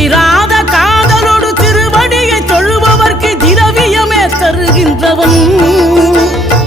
தீராத காதலோடு திருவடியை தொழுபவர்க்கு திரவியமே தருகின்றவன்.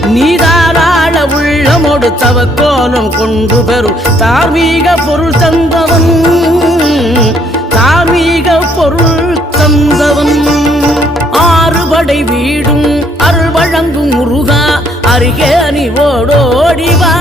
நீதாராள உள்ளமோடு தவக்கோலம் கொண்டு பெறும் தார்மீக பொருள் தந்தவன். தார்மீக பொருள் தந்தவன். ஆறுபடை வீடும் அருள் வழங்கும் முருகா அருகே நீ ஓடோடிவா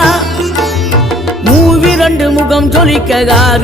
மூவிரண்டு தீபம் ஜொலிக்க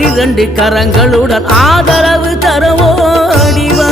இரண்டு கரங்களுடன் ஆதரவு தரவோடிவா.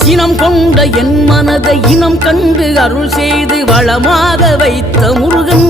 சினம் கொண்ட என் மனதை இனம் கண்டு அருள் செய்து வளமாக வைத்த முருகன்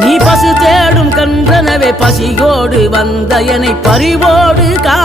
நீ பசு தேடும் கன்றன பசியோடு வந்த என்னை பறிவோடு கா